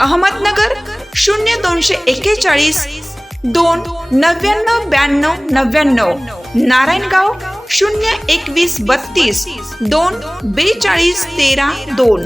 अहमदनगर शून्य दोनशे एक्केचाळीस दोन नव्याण्णव ब्याण्णव नव्याण्णव. नारायणगाव शून्य एकवीस बत्तीस दोन बेचाळीस तेरा दोन.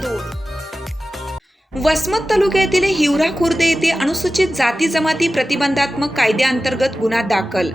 वसमत तालुक्यातील हिवरा खुर्द येथे अनुसूचित जाती जमाती प्रतिबंधात्मक कायद्याअंतर्गत गुन्हा दाखल.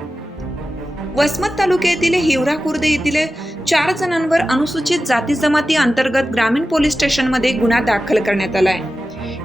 वसमत तालुक्यातील हिवरा खुर्द येथील चार जणांवर अनुसूचित जाती जमाती अंतर्गत ग्रामीण पोलीस स्टेशनमध्ये गुन्हा दाखल करण्यात आलाय.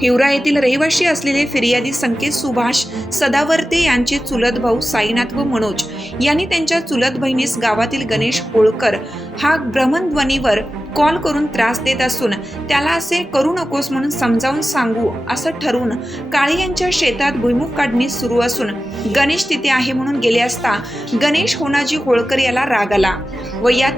हिवरा येथील रहिवाशी असलेले फिर्यादी संकेत सुभाष सदावर्ते यांचे चुलत भाऊ साईनाथ व मनोज यांनी त्यांच्या चुलत बहिणीस गावातील गणेश होळकर हा भ्रमणध्वनीवर कॉल करून त्रास देत असून त्याला असे करू नकोस म्हणून समजावून सांगू असं ठरवून काळे यांच्या शेतात भुईमुग काढणी सुरू असून गणेश तिथे आहे म्हणून गेले असता गणेश होनाजी होळकर याला राग आला व या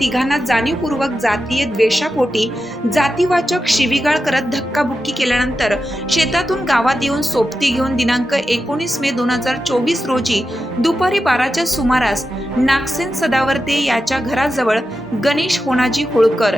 तिघांना जाणीवपूर्वक जातीय द्वेषापोटी जातीवाचक शिवीगाळ करत धक्काबुक्की केल्यानंतर शेतातून गावात येऊन सोबती घेऊन दिनांक एकोणीस मे दोन हजार चोवीस रोजी दुपारी बाराच्या सुमारास नागसेन सदावर्ते याच्या घराजवळ गणेश होनाजी होळकर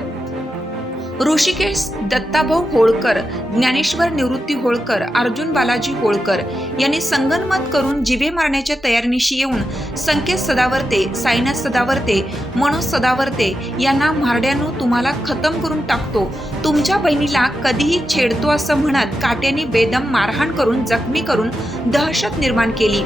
ऋषिकेश दत्ताभाऊ होळकर ज्ञानेश्वर निवृत्ती होळकर अर्जुन बालाजी होळकर यांनी संगनमत करून जिवे मारण्याच्या तयारीनिशी येऊन संकेत सदावर्ते साईनाथ सदावर्ते मनोज सदावर्ते यांना म्हारड्यानो तुम्हाला खतम करून टाकतो. तुमच्या बहिणीला कधीही छेडतो असं म्हणत काट्याने बेदम मारहाण करून जखमी करून दहशत निर्माण केली.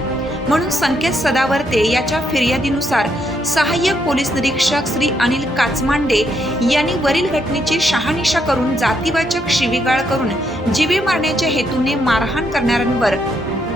म्हणून संकेत सदावर्ते याच्या फिर्यादीनुसार सहाय्यक पोलीस निरीक्षक श्री अनिल काचमांडे यांनी वरील घटनेची शहानिशा करून जातीवाचक शिवीगाळ करून जीवे मारण्याच्या हेतूने मारहाण करणाऱ्यांवर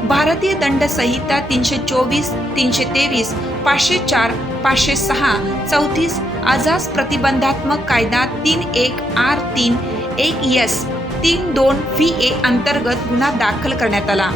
भारतीय दंड संहिता तीनशे चोवीस तीनशे तेवीस पाचशे चार पाचशे सहा चौतीस आजास प्रतिबंधात्मक कायदा तीन एक आर तीन एक एस तीन दोन व्ही ए अंतर्गत गुन्हा दाखल करण्यात आला.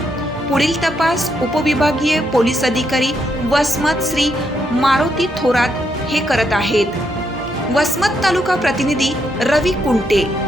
पुढील तपास उपविभागीय पोलीस अधिकारी वसमत श्री मारुती थोरात हे करत आहेत. वसमत तालुका प्रतिनिधी रवी कुंटे.